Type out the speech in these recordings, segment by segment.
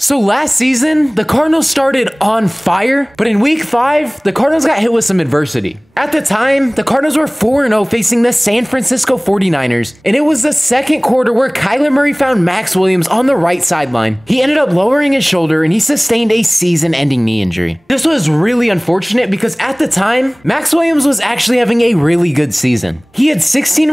So last season, the Cardinals started on fire, but in week five, the Cardinals got hit with some adversity. At the time, the Cardinals were 4 0 facing the San Francisco 49ers, and it was the second quarter where Kyler Murray found Maxx Williams on the right sideline. He ended up lowering his shoulder and he sustained a season ending knee injury. This was really unfortunate because at the time, Maxx Williams was actually having a really good season. He had 16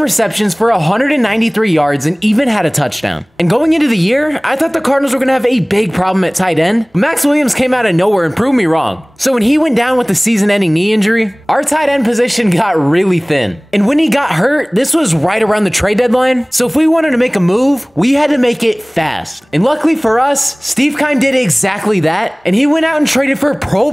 receptions for 193 yards and even had a touchdown. And going into the year, I thought the Cardinals were going to have a big problem at tight end. Maxx Williams came out of nowhere and proved me wrong. So when he went down with the season ending knee injury, our tight end position got really thin. And when he got hurt, this was right around the trade deadline. So if we wanted to make a move, we had to make it fast. And luckily for us, Steve Keim did exactly that. And he went out and traded for Pro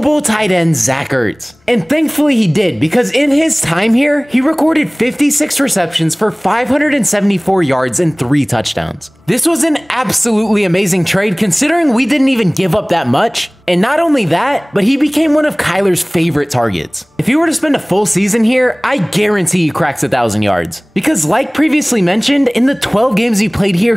Bowl tight end Zach Ertz. And thankfully he did because in his time here, he recorded 56 receptions for 574 yards and three touchdowns. This was an absolutely amazing trade considering we didn't even give up that much. And not only that, but he became one of Kyler's favorite targets. If he were to spend a full season here, I guarantee he cracks a thousand yards. Because like previously mentioned, in the 12 games he played here,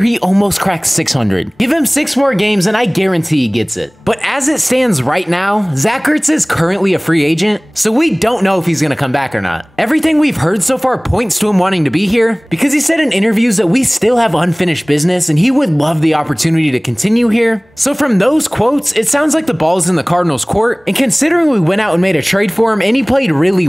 he almost cracked 600. Give him six more games and I guarantee he gets it. But as it stands right now, Zach Ertz is currently a free agent, so we don't know if he's gonna come back or not. Everything we've heard so far points to him wanting to be here because he said in interviews that we still have unfinished business and he would love the opportunity to continue here. So from those quotes, it sounds like the ball's in the Cardinals' court, and considering we went out and made a trade for him and he played really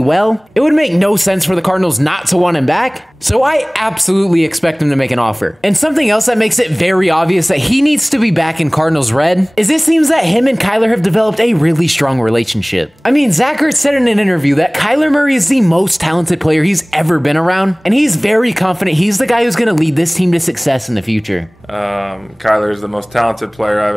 well, it would make no sense for the Cardinals not to want him back. So I absolutely expect him to make an offer. And something else that makes it very obvious that he needs to be back in Cardinals red is it seems that him and Kyler have developed a really strong relationship. I mean, Zach Ertz said in an interview that Kyler Murray is the most talented player he's ever been around, and he's very confident he's the guy who's going to lead this team to success in the future. Um, Kyler is the most talented player I've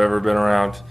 ever been around,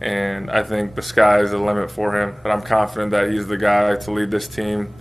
and I think the sky is the limit for him. But I'm confident that he's the guy to lead this team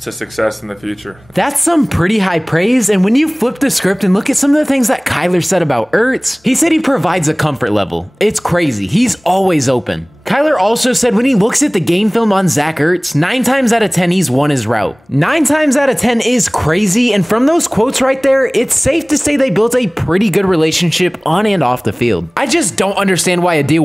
to success in the future. That's some pretty high praise. And when you flip the script and look at some of the things that Kyler said about Ertz, he said he provides a comfort level. It's crazy. He's always open. Kyler also said when he looks at the game film on Zach Ertz, 9 times out of 10 he's won his route. 9 times out of 10 is crazy, and from those quotes right there, it's safe to say they built a pretty good relationship on and off the field. I just don't understand why a deal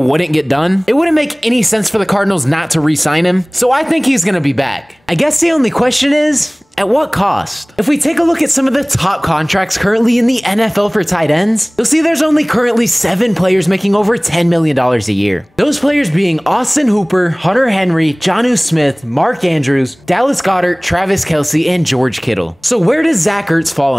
wouldn't get done. It wouldn't make any sense for the Cardinals not to re-sign him, so I think he's gonna be back. I guess the only question is, at what cost? If we take a look at some of the top contracts currently in the NFL for tight ends, you'll see there's only currently seven players making over $10 million a year. Those players being Austin Hooper, Hunter Henry, Jonnu Smith, Mark Andrews, Dallas Goedert, Travis Kelce, and George Kittle. So where does Zach Ertz fall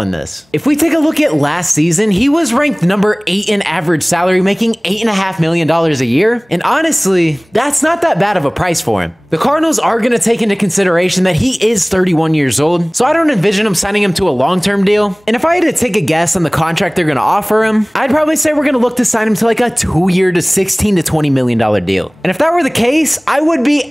in this? If we take a look at last season, he was ranked number eight in average salary, making $8.5 million a year. And honestly, that's not that bad of a price for him. The Cardinals are going to take into consideration that he is 31 years old, so I don't envision him signing him to a long-term deal. And if I had to take a guess on the contract they're going to offer him, I'd probably say we're going to look to sign him to like a two-year to 16 to 20 million dollar deal. And if that were the case, I would be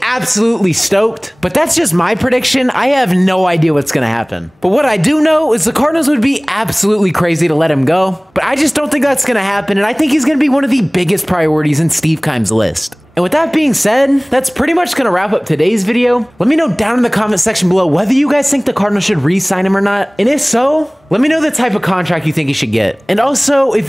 absolutely stoked. But that's just my prediction. I have no idea what's going to happen. But what I do know is the Cardinals would be absolutely crazy to let him go. But I just don't think that's going to happen, and I think he's going to be one of the biggest priorities in Steve Keim's list. And with that being said, that's pretty much going to wrap up today's video. Let me know down in the comment section below whether you guys think the Cardinals should re-sign him or not. And if so, let me know the type of contract you think he should get. And also, if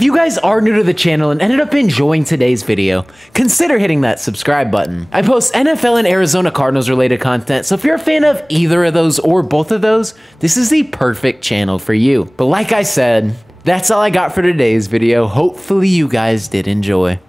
you guys are new to the channel and ended up enjoying today's video, consider hitting that subscribe button. I post NFL and Arizona Cardinals related content, so if you're a fan of either of those or both of those, this is the perfect channel for you. But like I said, that's all I got for today's video. Hopefully you guys did enjoy.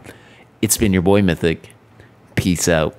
It's been your boy Mythic. Peace out.